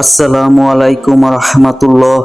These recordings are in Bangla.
আসসালামু আলাইকুম রহমাতুল্লাহ।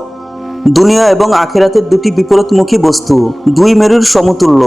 দুনিয়া এবং আখেরাতের দুটি বিপরীতমুখী বস্তু, দুই মেরুর সমতুল্য।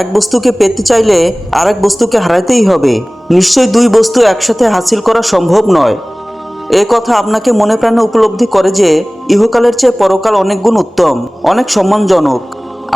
এক বস্তুকে পেতে চাইলে আরেক বস্তুকে হারাতেই হবে। নিশ্চয়ই দুই বস্তু একসাথে হাসিল করা সম্ভব নয়। এ কথা আপনাকে মনে প্রাণে উপলব্ধি করে যে, ইহকালের চেয়ে পরকাল অনেক গুণ উত্তম, অনেক সম্মানজনক।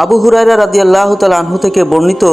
আবু হুরায়রা রাদিয়াল্লাহ তাল আনহু থেকে বর্ণিত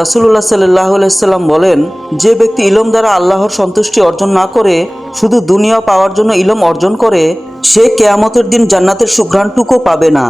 রাসুল্লাহ সাল্লাহ সাল্লাম বলেন, যে ব্যক্তি ইলম দ্বারা আল্লাহর সন্তুষ্টি অর্জন না করে, শুধু দুনিয়া পাওয়ার জন্য ইলম অর্জন করে, সে কেয়ামতের দিন জান্নাতের সুঘ্রাণটুকু পাবে না।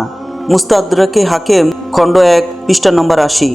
মুস্তাদরাকে হাকেম, খণ্ড এক, পৃষ্ঠা নম্বর আশি।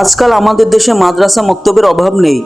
আজকাল আমাদের দেশে মাদ্রাসা মক্তবের অভাব নেই।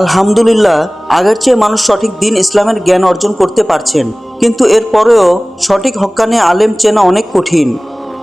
আলহামদুলিল্লাহ, আগের চেয়ে মানুষ সঠিক দিন ইসলামের জ্ঞান অর্জন করতে পারছেন। কিন্তু এরপরেও সঠিক হক্কানে আলেম চেনা অনেক কঠিন।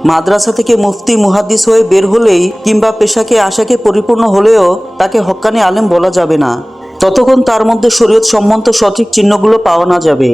মাদ্রাসা থেকে মুফতি, মুহাদ্দিস হয়ে বের হলেই কিংবা পেশাকে, আশাকে পরিপূর্ণ হলেও তাকে হক্কানি আলেম বলা যাবে না। ততক্ষণ তার মধ্যে শরীয়ত সম্মত সঠিক চিহ্নগুলো পাওয়া না যাবে।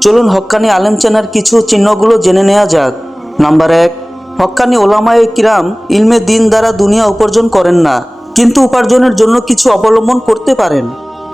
চলুন হক্কানি আলেম চেনার কিছু চিহ্নগুলো জেনে নেওয়া যাক। নাম্বার এক, হক্কানি ওলামায়ে কিরাম ইলমে দিন দ্বারা দুনিয়া উপার্জন করেন না, কিন্তু উপার্জনের জন্য কিছু অবলম্বন করতে পারেন।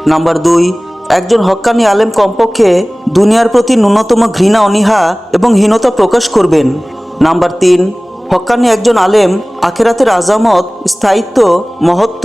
নাম্বার দুই, একজন হক্কানি আলেম কমপক্ষে দুনিয়ার প্রতি ন্যূনতম ঘৃণা, অনীহা এবং হীনতা প্রকাশ করবেন। নাম্বার তিন হক্কানি একজন আলেম, আখেরাতের আজামত, স্থায়িত্ব, মহত্ব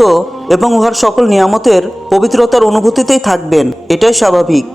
এবং উহার সকল নিয়ামতের পবিত্রতার অনুভূতিতেই থাকবেন, এটাই স্বাভাবিক।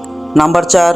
নাম্বার চার,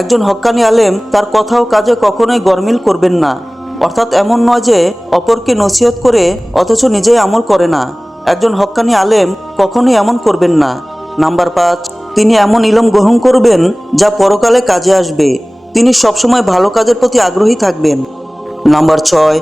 একজন হক্কানি আলেম তার কথা ও কাজে কখনোই গরমিল করবেন না, অর্থাৎ এমন নয় যে অপরকে নসিহত করে অথচ নিজেই আমল করে না, একজন হক্কানি আলেম কখনোই এমন করবেন না। নাম্বার পাঁচ, তিনি এমন ইলম গ্রহণ করবেন যা পরকালে কাজে আসবে, তিনি সবসময় ভালো কাজের প্রতি আগ্রহী থাকবেন। নাম্বার ছয়,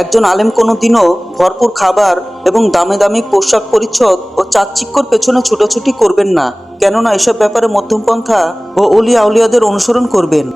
একজন আলেম কোনো দিনও ভরপুর খাবার এবং দামে দামি পোশাক পরিচ্ছদ ও চাকচিক্যর পেছনে ছুটোছুটি করবেন না, কেননা এসব ব্যাপারে মধ্যমপন্থা ও অলিয়া আউলিয়াদের অনুসরণ করবেন।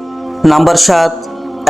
নাম্বার সাত,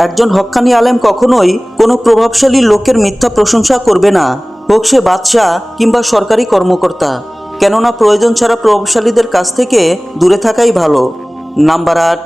একজন হক্কানি আলেম কখনোই কোনো প্রভাবশালী লোকের মিথ্যা প্রশংসা করবে না, হোক সে বাদশাহ কিংবা সরকারি কর্মকর্তা, কেননা প্রয়োজন ছাড়া প্রভাবশালীদের কাছ থেকে দূরে থাকাই ভালো। নাম্বার আট,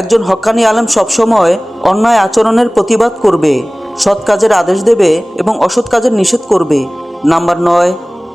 একজন হকানি আলেম সবসময় অন্যায় আচরণের প্রতিবাদ করবে, সৎ কাজের আদেশ দেবে এবং অসৎ কাজের নিষেধ করবে। নাম্বার নয়,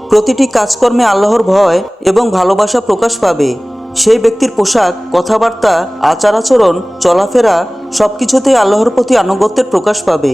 প্রতিটি কাজকর্মে আল্লাহর ভয় এবং ভালোবাসা প্রকাশ পাবে। সেই ব্যক্তির পোশাক, কথাবার্তা আচার আচরণ চলাফেরা সব কিছুতেই আল্লাহর প্রতি আনুগত্যের প্রকাশ পাবে।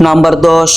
নাম্বার দশ,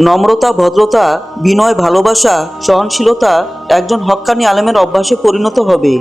নম্রতা, ভদ্রতা, বিনয়, ভালোবাসা, সহনশীলতা একজন হক্কানি আলেমের অভ্যাসে পরিণত হবে।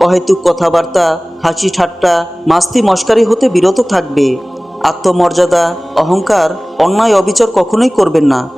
অহেতুক কথাবার্তা হাসি ঠাট্টা মাস্তি মস্কারি হতে বিরত থাকবে। আত্মমর্যাদা, অহংকার, অন্যায়, অবিচার কখনোই করবেন না।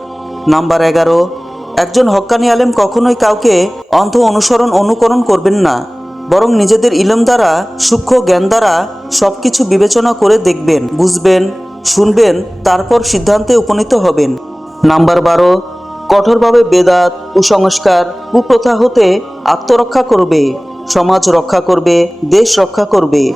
নাম্বার এগারো, একজন হক্কানি আলেম কখনোই কাউকে অন্ধ অনুসরণ, অনুকরণ করবেন না। বরং নিজেদের ইলম দ্বারা, সূক্ষ্ম জ্ঞান দ্বারা সব কিছু বিবেচনা করে দেখবেন, বুঝবেন, শুনবেন, তারপর সিদ্ধান্তে উপনীত হবেন। নাম্বার বারো, কঠোরভাবে বেদাত, কুসংস্কার, কুপ্রথা হতে আত্মরক্ষা করবে। সমাজ রক্ষা করবে, দেশ রক্ষা করবে।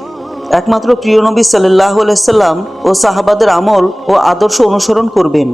একমাত্র প্রিয় নবী সাল্লাহ সাল্লাম ও সাহাবাদের আমল ও আদর্শ অনুসরণ করবেন।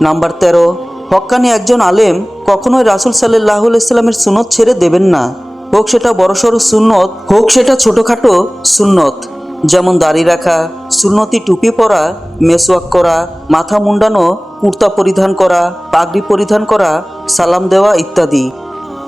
নাম্বার তেরো হক্কানি একজন আলেম কখনোই রাসুল সাল্লাহ সাল্লামের সুনত ছেড়ে দেবেন না। হোক সেটা বড়সড় সুন্নত, হোক সেটা ছোটোখাটো সুন্নত। যেমন দাড়ি রাখা, সুন্নতি টুপি পরা, মেসওয়াক করা, মাথা মুন্ডানো, কুর্তা পরিধান করা, পাগড়ি পরিধান করা, সালাম দেওয়া ইত্যাদি।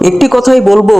একটি কথাই বলব,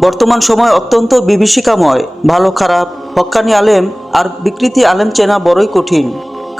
বর্তমান সময় অত্যন্ত বিভীষিকাময়, ভালো খারাপ হক্কানি আলেম আর বিকৃতি আলেম চেনা বড়ই কঠিন।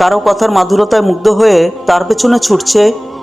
কারও কথার মাধুরতায় মুগ্ধ হয়ে তার পেছনে ছুটছে,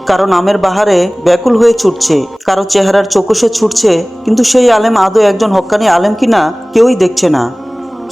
কারও নামের বাহারে ব্যাকুল হয়ে ছুটছে, কারও চেহারার চোখসে ছুটছে, কিন্তু সেই আলেম আদৌ একজন হক্কানি আলেম কিনা কেউই দেখছে না।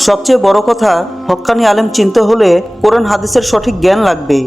সবচেয়ে বড় কথা হক্কানি আলেম চিনতে হলে কোরআন হাদিসের সঠিক জ্ঞান লাগবে।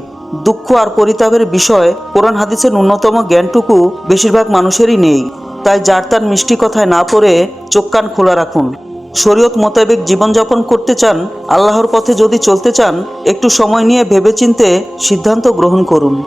দুঃখ আর পরিতাপের বিষয় কোরআন হাদিসের ন্যূনতম জ্ঞানটুকু বেশিরভাগ মানুষেরই নেই। তাই যার তার মিষ্টি কথায় না পড়ে চোখ কান খোলা রাখুন। শরীয়ত মোতাবেক জীবনযাপন করতে চান, আল্লাহর পথে যদি চলতে চান, একটু সময় নিয়ে ভেবেচিন্তে সিদ্ধান্ত গ্রহণ করুন।